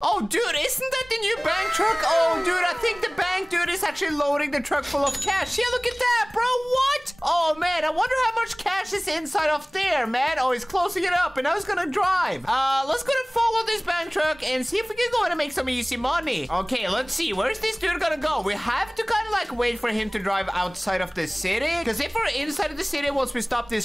Oh, dude, isn't that the new bank truck? Oh, dude, I think the bank dude is actually loading the truck full of cash. Yeah, look at that, bro. What? Oh, man, I wonder how much cash is inside of there, man. Oh, he's closing it up, and I was gonna drive. Uh, let's go and follow this bank truck and see if we can go and make some easy money. Okay, let's see. Where's this dude gonna go? We have to kind of like wait for him to drive outside of the city. Because if we're inside of the city once we stop this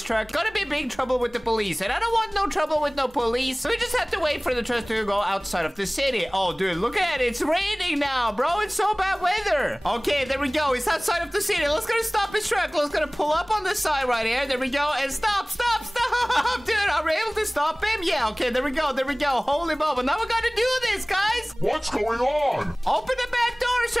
truck, gonna be big trouble with the police. And I don't want no trouble with no police. So we just have to wait for the truck to go outside of the city Oh, dude, look at it. It's raining now, bro. It's so bad weather. Okay, there we go. It's outside of the city. Let's go to stop his truck. Let's go pull up on the side right here. There we go. And stop, stop, stop. Dude, are we able to stop him? Yeah, okay, there we go. There we go. Holy moly. Now we gotta do this, guys. What's going on? Open the back door, sir.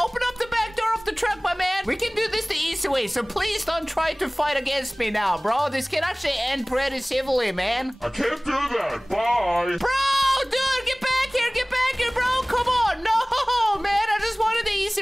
Open up the back door of the truck, my man. We can do this the easy way, so please don't try to fight against me now, bro. This can actually end pretty civilly, man. I can't do that. Bye. Bro,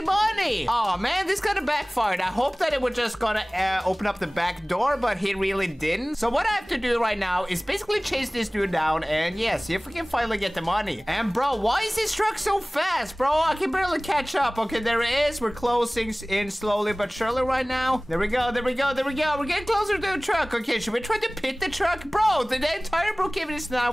money. Oh, man. This kind of backfired. I hope that it was just gonna uh, open up the back door, but he really didn't. So what I have to do right now is basically chase this dude down and, yeah, see if we can finally get the money. And, bro, why is this truck so fast, bro? I can barely catch up. Okay, there it is. We're closing in slowly but surely right now. There we go. There we go. There we go. We're getting closer to the truck. Okay, should we try to pit the truck? Bro, the, entire Brookhaven is now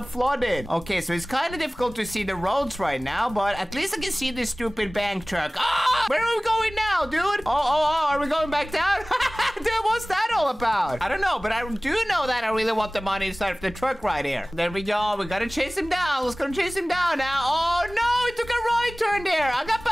flooded. Okay, so it's kind of difficult to see the roads right now, but at least I can see this stupid bank truck. Ah! Where are we going now, dude? Oh, oh, oh, are we going back down? dude, what's that all about? I don't know, but I do know that I really want the money inside of the truck right here. There we go. We gotta chase him down. Let's go chase him down now. Oh, no, he took a right turn there. I got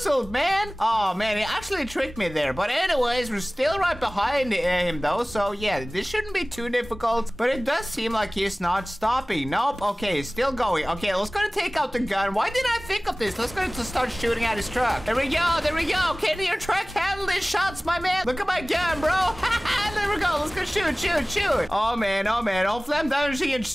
bamboozled, man. Oh, man, he actually tricked me there. But anyways, we're still right behind him, though. So, yeah, this shouldn't be too difficult. But it does seem like he's not stopping. Nope. Okay, he's still going. Okay, let's go to take out the gun. Why did I think of this? Let's go to start shooting at his truck. There we go. There we go. Can your truck handle these shots, my man? Look at my gun, bro. there we go. Let's go shoot, shoot, shoot. Oh, man. Oh, man. Oh, flame damaging his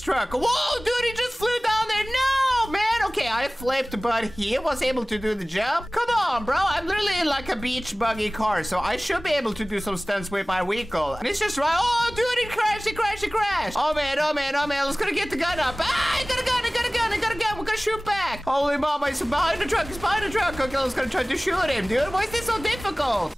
truck. Whoa, dude, he just flew down there. No, man. Okay, I flipped, but he was able to do the jump. Come on, bro. I'm literally in like a beach buggy car, so I should be able to do some stunts with my vehicle. And it's just right. Oh, dude, it crashed, it crashed, it crashed. Oh, man, oh, man, oh, man. Let's go get the gun up. Ah, I got a gun, I got a gun, I got a gun. We're gonna shoot back. Holy mama, he's behind the truck, he's behind the truck. Okay, let's gonna try to shoot him, dude. Why is this so difficult?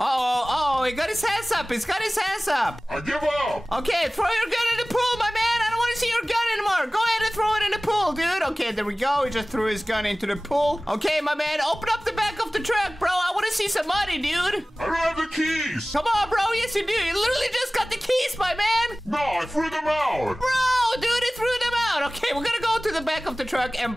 Oh, oh, he got his hands up. He's got his hands up. I give up. Okay, throw your gun in the pool, my man. I don't want to see your gun anymore. Go ahead and throw it in the pool, dude. Okay, there we go. He just threw his gun into the pool. Okay, my man, open up the back of the truck, bro. I want to see some money, dude. I don't have the keys. Come on, bro. Yes, you do. You literally just got the keys, my man. No, I threw them out. Bro, dude, he threw out. Okay, we're gonna go to the back of the truck and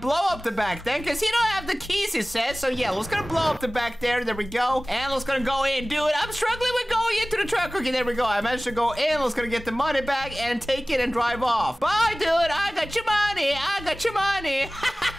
blow up the back then, because he don't have the keys, he says. So, yeah, let's gonna blow up the back there. There we go. And let's gonna go in, dude. I'm struggling with going into the truck. Okay, there we go. I managed to go in. Let's gonna get the money back and take it and drive off. Bye, dude. I got your money. I got your money.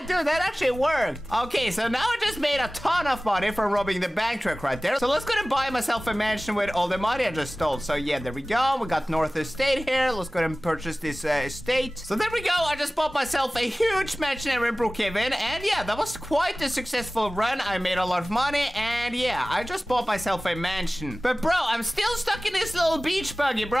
dude, that actually worked. Okay, so now I just made a ton of money from robbing the bank truck right there. So let's go and buy myself a mansion with all the money I just stole. So yeah, there we go. We got North Estate here. Let's go and purchase this uh, estate. So there we go. I just bought myself a huge mansion here in Brookhaven. And yeah, that was quite a successful run. I made a lot of money. And yeah, I just bought myself a mansion. But bro, I'm still stuck in this little beach buggy, bro.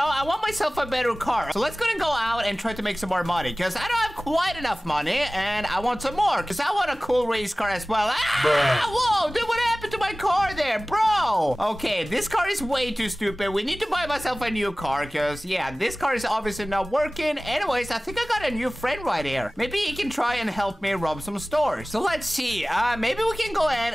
I want myself a better car. So let's go and go out and try to make some more money. Because I don't have quite enough money. And I want some more. Because I want a cool race car as well. Ah! Whoa, dude, what happened to my car there, bro? Okay, this car is way too stupid. We need to buy myself a new car because, yeah, this car is obviously not working. Anyways, I think I got a new friend right here. Maybe he can try and help me rob some stores. So let's see. Uh, maybe we can go ahead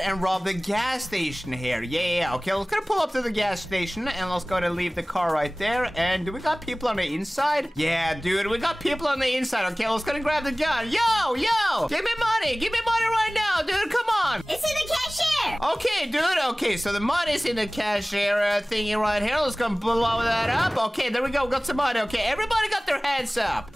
and rob the gas station here. Yeah, yeah, yeah. Okay, let's go pull up to the gas station and let's go to leave the car right there. And do we got people on the inside? Yeah, dude, we got people on the inside. Okay, let's go and grab the gun. Yo, yo, give me money. Give me money right now, dude. Come on. It's in the cashier. Okay, dude. Okay, so the money's in the cashier uh, thingy right here. Let's go blow that up. Okay, there we go. Got some money. Okay, everybody got their hands up.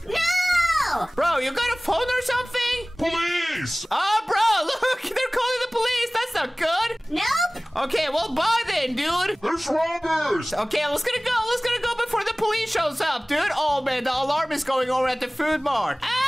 No. Bro, you got a phone or something? Police. Oh, bro, look. They're calling the police. That's not good. Nope. Okay, well, bye then, dude. There's robbers. Okay, let's gonna go. Let's gonna go before the police shows up, dude. Oh, man, the alarm is going over at the food mart. Ah,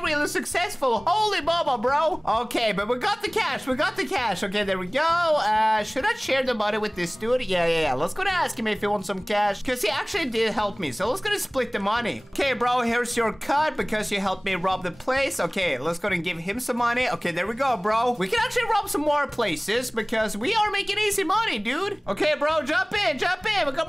really successful. Holy baba, bro. Okay, but we got the cash. We got the cash. Okay, there we go. Uh, should I share the money with this dude? Yeah, yeah, yeah. Let's go to ask him if he wants some cash because he actually did help me. So let's go to split the money. Okay, bro, here's your cut because you helped me rob the place. Okay, let's go and give him some money. Okay, there we go, bro. We can actually rob some more places because we are making easy money, dude. Okay, bro, jump in, jump in. We got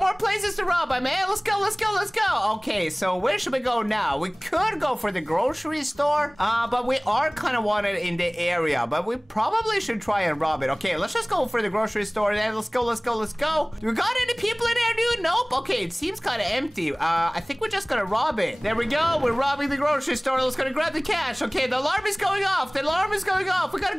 more places to rob, my man. Let's go, let's go, let's go. Okay, so where should we go now? We could go for the grocery store, uh, but we are kind of wanted in the area, but we probably should try and rob it. Okay, let's just go for the grocery store then. Let's go, let's go, let's go. Do we got any people in there, dude? Nope. Okay, it seems kind of empty. Uh, I think we're just gonna rob it. There we go. We're robbing the grocery store. Let's go grab the cash. Okay, the alarm is going off. The alarm is going off. We gotta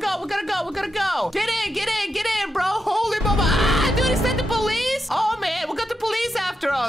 go. We gotta go. We gotta go. Get in, get in, get in, bro. Holy mama.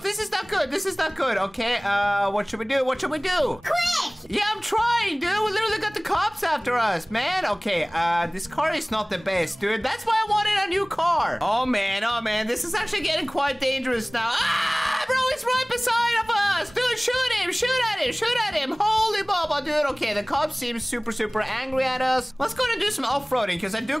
This is not good. This is not good. Okay, uh, what should we do? What should we do? Quick! Yeah, I'm trying, dude. We literally got the cops after us, man. Okay, uh, this car is not the best, dude. That's why I wanted a new car. Oh, man. Oh, man. This is actually getting quite dangerous now. Ah, bro, he's right beside of us. Dude, shoot him. Shoot at him. Shoot at him. Holy baba, dude. Okay, the cops seem super, super angry at us. Let's go and do some off-roading because I do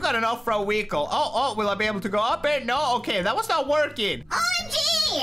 got an off-road vehicle. Oh, oh, will I be able to go up it? No? Okay, that was not working.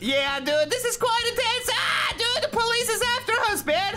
Yeah, dude, this is quite intense. Ah, dude, the police is after us, man.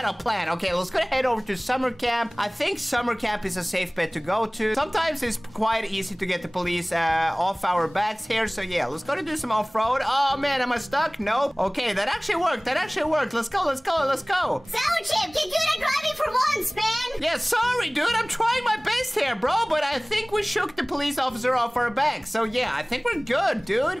Got a plan. Okay, let's go head over to summer camp. I think summer camp is a safe bet to go to. Sometimes it's quite easy to get the police uh, off our backs here. So yeah, let's go to do some off-road. Oh man, am I stuck? No. Okay, that actually worked. That actually worked. Let's go, let's go, let's go. ZourChip, get good at driving for once, man! Yeah, sorry, dude. I'm trying my best here, bro. But I think we shook the police officer off our back. So yeah, I think we're good, dude.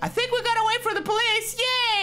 I think we gotta wait for the police.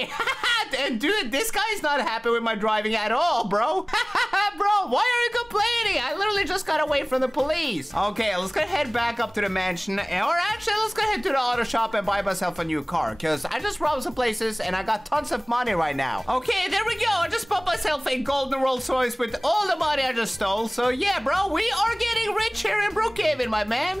And dude, this guy's not happy with my driving at all, bro. bro, why are you complaining? I literally just got away from the police. Okay, let's go head back up to the mansion. Or actually, let's go head to the auto shop and buy myself a new car. Because I just robbed some places and I got tons of money right now. Okay, there we go. I just bought myself a golden Rolls Royce with all the money I just stole. So yeah, bro, we are getting rich here in Brookhaven, my man.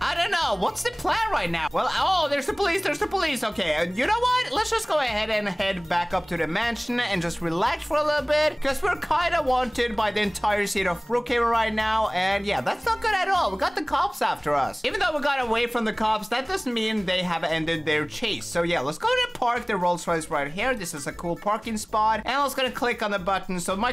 I don't know. What's the plan right now? Well, oh, there's the police. There's the police. Okay, you know what? Let's just go ahead and head back up to the mansion and just relax for a little bit. Because we're kind of wanted by the entire city of Brookhaven right now. And yeah, that's not good at all. We got the cops after us. Even though we got away from the cops, that doesn't mean they have ended their chase. So yeah, let's go to park the Rolls Royce right here. This is a cool parking spot. And let's gonna click on the button. So my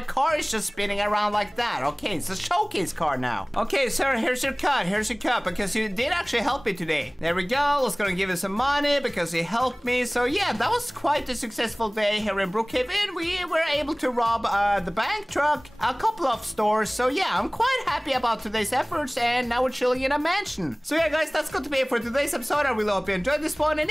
car is just spinning around like that. Okay, it's a showcase car now. Okay, sir, here's your cut. Here's your cut because you did actually help me today. There we go. Let's gonna give you some money because he helped me. So yeah, that was quite a successful day here in Brookhaven. We were able to rob uh, the bank truck, a couple of stores. So yeah, I'm quite happy about today's efforts and now we're chilling in a mansion. So yeah, guys, that's going to be it for today's episode. I really hope you enjoyed this one. And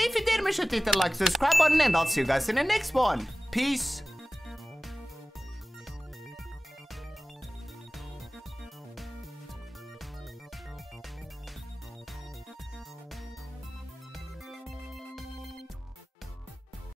if you did, make sure to hit the like, subscribe button and I'll see you guys in the next one. Peace